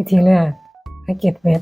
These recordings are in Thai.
วิธีเลือกแพ็กเกจเว็บ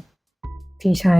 ที่ใช่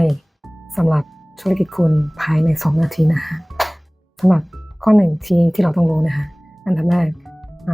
สำหรับธุรกิจคุณภายใน 2 นาทีนะฮะสำหรับข้อหนึ่งที่ที่เราต้องรู้นะฮะอันดับแรก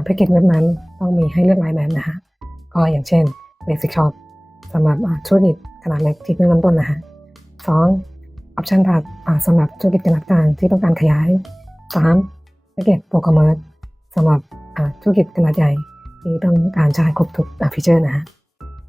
แพ็กเกจเว็บนั้นต้องมีให้เลือกหลายแบบนะฮะก็อย่างเช่น Basic Shop สำหรับธุรกิจขนาดเล็กที่เพิ่งเริ่มต้นนะฮะสองออปชันถัดอ่าสำหรับธุรกิจขนาดกลางที่ต้องการขยายสามแพ็กเกจโปรแกรมเมอร์สำหรับธุรกิจขนาดใหญ่ที่ต้องการใช้ครบทุกฟีเจอร์นะฮะ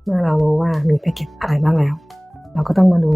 เมื่อเรารู้ว่ามีแพ็กเกจอะไรบ้างแล้ว เราก็ต้องมาดู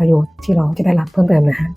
ประโยชน์ที่เราจะได้รับเพิ่มเติมนะฮะ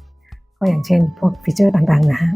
ก็อย่างเช่น พวกฟีเจอร์ต่างๆนะฮะ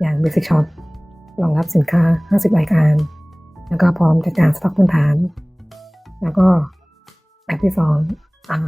อย่าง Basic Shop รองรับสินค้า 50 รายการ แล้วก็พร้อมจัดการสต็อกพื้นฐาน แล้วก็แบบที่2อ่า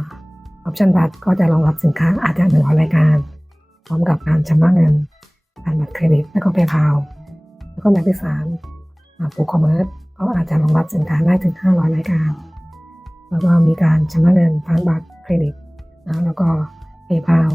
ออปชันบัตก็จะรองรับสินค้าอาจจะหนึ่งร้อยรายการ พร้อมกับการชำระเงินผ่านบัตรเครดิต และก็ PayPal แล้วก็แบบที่3อ่าปูคอมเมอร์ก็อาจจะรองรับสินค้าได้ถึง500รายการ แล้วก็มีการชำระเงินผ่านบัตรเครดิตนะแล้วก็ PayPal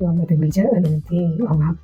รวมไปถึงฟีเจอร์อื่นๆที่รองรับ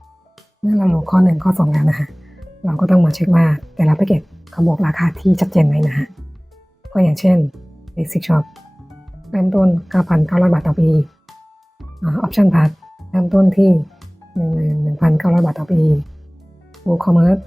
เมื่อเรารู้ข้อหนึ่งข้อสองแล้วนะฮะเราก็ต้องมาเช็คว่าแต่ละแพ็กเกจเขาบอกราคาที่ชัดเจนไหมนะฮะก็อย่างเช่น Basic Shop เริ่มต้น 9,900 บาทต่อปีออปชั่นพัทเริ่มต้นที่ 11,900 บาทต่อปี WooCommerce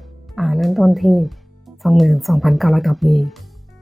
เริ่มต้นที่ 22,900 ต่อปี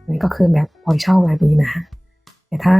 อันนี้ก็คือแบบปล่อยเช่ารายปีนะฮะ แต่ถ้า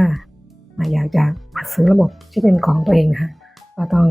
อยากจะซื้อระบบที่เป็นของตัวเองนะฮะก็ต้อง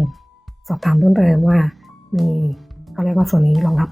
สอบถามเพิ่มเติมว่า มีเขาเรียกว่าส่วนนี้รองรับ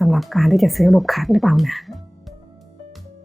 สำหรับการที่จะซื้อระบบคัดหรือเปล่านะฮะ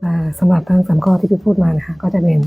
อ่าสำหรับทั้งสามข้อที่พี่พูดมานะคะก็จะเป็น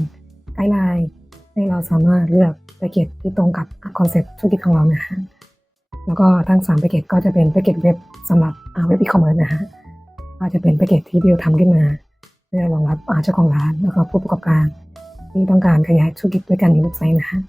ไกด์ไลน์ให้เราสามารถเลือกแพ็กเกจที่ตรงกับคอนเซ็ปต์ธุรกิจของเรานะฮะแล้วก็ทั้งสามแพ็กเกจก็จะเป็นแพ็กเกจเว็บสำหรับเว็บอีคอมเมิร์ซนะฮะก็จะเป็นแพ็กเกจที่บิวทำขึ้นมาเพื่อรองรับเจ้าของร้านแล้วก็ผู้ประกอบการ ที่ต้องการขยายธุรกิจด้วยกันในเว็บไซต์นะฮะ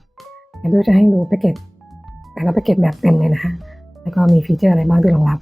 เดี๋ยวจะให้ดูแพ็กเกจแต่ละแพ็กเกจแบบเต็มเลยนะฮะแล้วก็มีฟีเจอร์อะไรบ้างที่รองรับ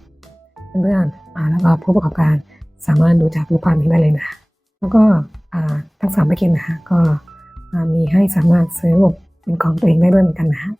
เพื่อนๆแล้วก็ผู้ประกอบการสามารถดูจากรูปภาพนี้ได้เลยนะ แล้วก็ทั้งสามแพ็กเกจนะฮะก็มีให้สามารถซื้อระบบเป็นของตัวเองได้ด้วยเหมือนกันนะฮะ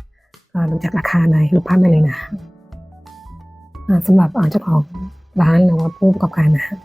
ก็ดูจากราคาในรูปภาพได้เลยนะฮะอ่าสำหรับเจ้าของร้านหรือว่าผู้ประกอบการนะฮะ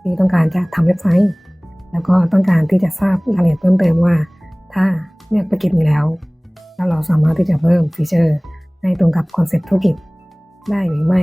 ที่ต้องการจะทำเว็บไซต์ แล้วก็ต้องการที่จะทราบรายละเอียดเพิ่มเติมว่า ถ้าเลือกแพ็กเกจนี้แล้ว แล้วเราสามารถที่จะเพิ่มฟีเจอร์ให้ตรงกับคอนเซ็ปต์ธุรกิจได้หรือไม่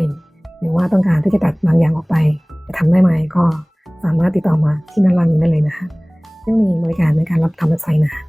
หรือว่าต้องการที่จะตัดบางอย่างออกไปจะทำได้ไหมก็สามารถติดต่อมาที่ด้านล่างนี้ได้เลยนะคะซึ่งมีบริการในการรับทำเว็บไซต์นะคะ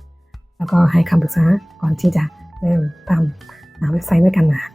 แล้วก็ให้คำปรึกษาก่อนที่จะเริ่มทำเว็บไซต์ด้วยกันนะคะ